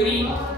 three,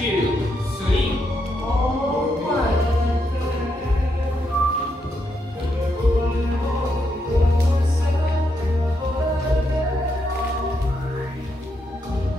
two, three, one.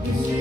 네,